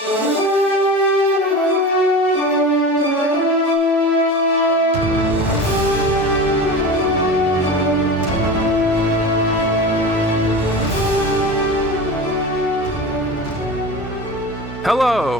Hello,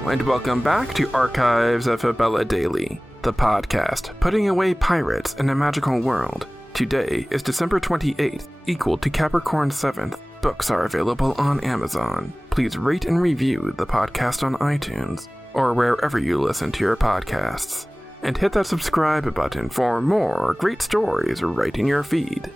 and welcome back to Archives of Fabella Daily, the podcast putting away pirates in a magical world. Today is December 28th, equal to Capricorn 7th. Books are available on Amazon. Please rate and review the podcast on iTunes or wherever you listen to your podcasts. And hit that subscribe button for more great stories right in your feed.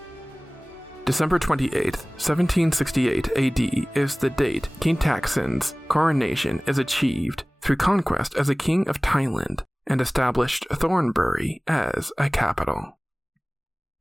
December 28th, 1768 AD is the date King Taksin's coronation is achieved through conquest as a king of Thailand and established Thonburi as a capital.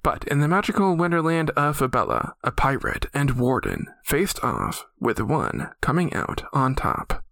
But in the magical wonderland of Fabella, a pirate and warden faced off with one coming out on top.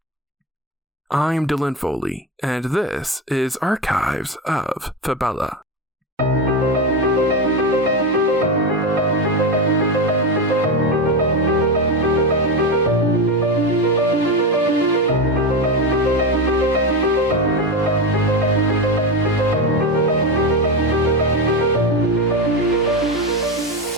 I'm Dylan Foley, and this is Archives of Fabella.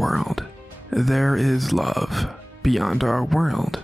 World, there is love. Beyond our world,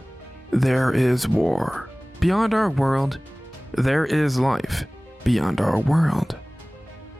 there is war. Beyond our world, there is life. Beyond our world,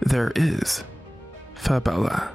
there is Fabella.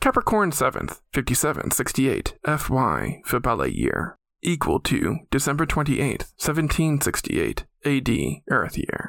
Capricorn 7th, 5768 FY Fabella year, equal to December 28th, 1768 AD Earth year.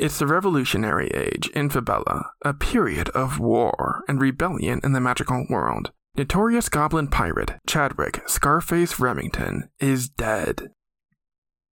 It's the Revolutionary Age in Fabella, a period of war and rebellion in the magical world. Notorious goblin pirate Chadwick Scarface Remington is dead.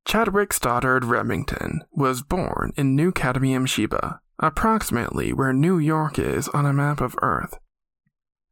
Chadwick Stoddard Remington was born in New Cadmium Sheba, approximately where New York is on a map of Earth.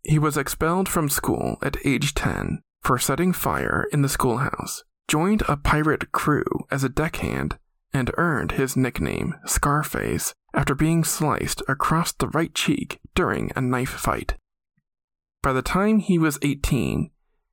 He was expelled from school at age 10 for setting fire in the schoolhouse, joined a pirate crew as a deckhand, and earned his nickname Scarface after being sliced across the right cheek during a knife fight. By the time he was 18,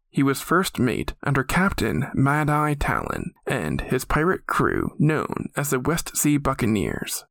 he was first mate under Captain Mad Eye Talon and his pirate crew known as the West Sea Buccaneers.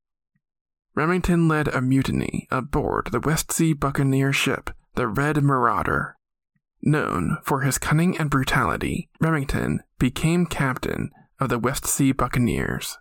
Remington led a mutiny aboard the West Sea Buccaneer ship, the Red Marauder. Known for his cunning and brutality, Remington became captain of the West Sea Buccaneers.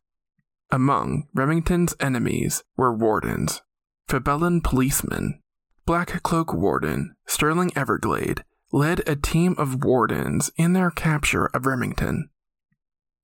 Among Remington's enemies were wardens, Fabellan policemen. Black Cloak Warden Sterling Everglade led a team of wardens in their capture of Remington.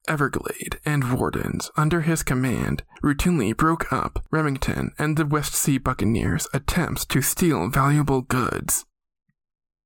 Everglade and wardens under his command routinely broke up Remington and the West Sea Buccaneers' attempts to steal valuable goods.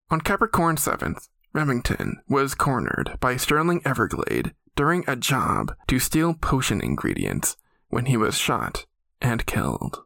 On Capricorn 7th, Remington was cornered by Sterling Everglade during a job to steal potion ingredients when he was shot and killed.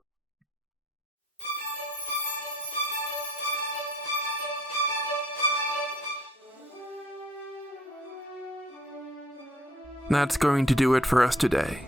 That's going to do it for us today.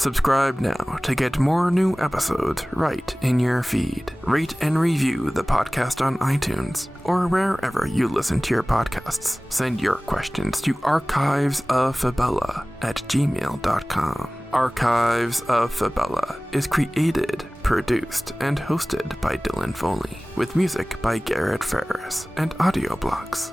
Subscribe now to get more new episodes right in your feed. Rate and review the podcast on iTunes or wherever you listen to your podcasts. Send your questions to archivesoffabella at gmail.com. Archives of Fabella is created, produced, and hosted by Dylan Foley, with music by Garrett Ferris and AudioBlocks.